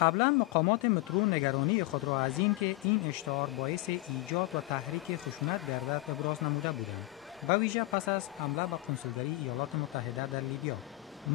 قبلا مقامات مترو نگرانی خود را از این که این اشتهار باعث ایجاد و تحریک خشونت گردد ابراز نموده بودند. به ویژه پس از حمله به کنسولگری ایالات متحده در لیبیا.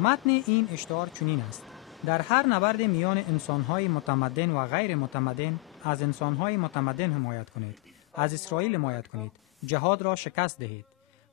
متن این اشتهار چنین است. در هر نبرد میان انسانهای متمدن و غیر متمدن از انسانهای متمدن حمایت کنید. از اسرائیل حمایت کنید. جهاد را شکست دهید.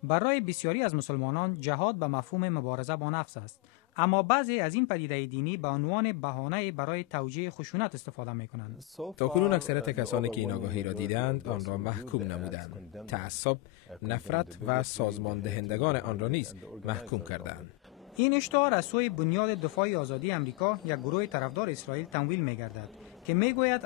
برای بسیاری از مسلمانان جهاد به مفهوم مبارزه با نفس است. اما بعضی از این پدیده دینی به عنوان بهانه برای توجیه خشونت استفاده می کنند. تا کنون اکثرت کسانی که این آگاهی را دیدند آن را محکوم نمودند. تعصب، نفرت و سازمان دهندگان آن را نیز محکوم کردند. این اشتهار از سوی بنیاد دفاع آزادی امریکا یک گروه طرفدار اسرائیل تمویل می گردد که می گوید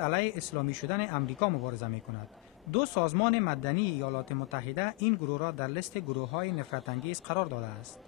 علیه اسلامی شدن امریکا مبارزه می کند. دو سازمان مدنی ایالات متحده این گروه را در لیست گروه های نفرت انگیز قرار داده است.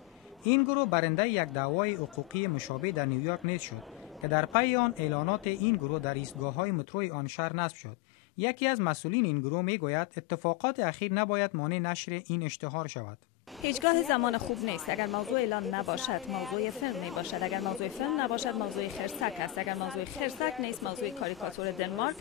این گروه برنده یک دعوای حقوقی مشابه در نیویورک نیز شد که در پی آن اعلانات این گروه در ایستگاه های متروی آن شهر نصب شد. یکی از مسئولین این گروه می گوید اتفاقات اخیر نباید مانع نشر این اشتهار شود. هیچگاه زمان خوب نیست. اگر موضوع اعلان نباشد موضوع فیلم می باشد اگر موضوع فیلم نباشد موضوع خرسک است. اگر موضوع خرسک نیست موضوع کاریکاتور دنمارک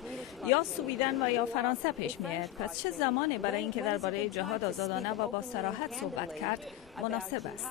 یا سویدن و یا فرانسه پیش میاد پس چه زمانی برای اینکه درباره جهاد آزادانه و با صراحت صحبت کرد؟ مناسب است.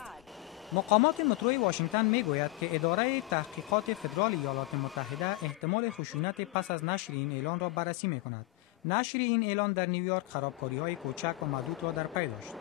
مقامات متروی واشنگتن می گوید که اداره تحقیقات فدرال ایالات متحده احتمال خشونت پس از نشر این اعلان را بررسی می کند. نشر این اعلان در نیویورک خرابکاری های کوچک و محدود را در پی داشت.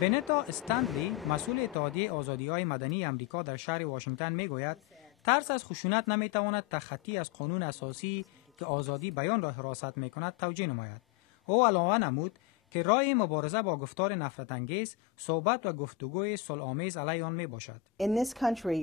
بنتا استندلی مسئول اتحادیه آزادی های مدنی امریکا در شهر واشنگتن می گوید ترس از خشونت نمی تواند تخطی از قانون اساسی که آزادی بیان را حراست می کند توجیه نماید. او علاوه نمود که رای مبارزه با گفتار نفرت انگیز صحبت و گفتگوی صلح علیه آن می باشد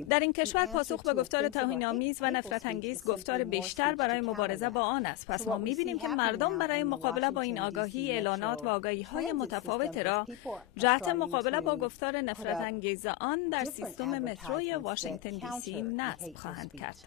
در این کشور پاسخ به گفتار توهین آمیز و نفرت انگیز گفتار بیشتر برای مبارزه با آن است. پس ما می بینیم که مردم برای مقابله با این آگاهی اعلانات و آگاهی های متفاوت را جهت مقابله با گفتار نفرت انگیز آن در سیستم متروی واشنگتن دی سی نصب خواهند کرد.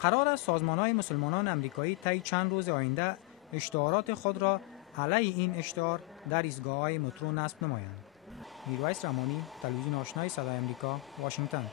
قرار است سازمان های مسلمانان امریکایی طی چند روز آینده اشتهارات خود را علیه این اشتهار در ایستگاه های مترو نصب نمایند. میرویس رمانی، تلویزیون آشنای صدای امریکا، واشنگتن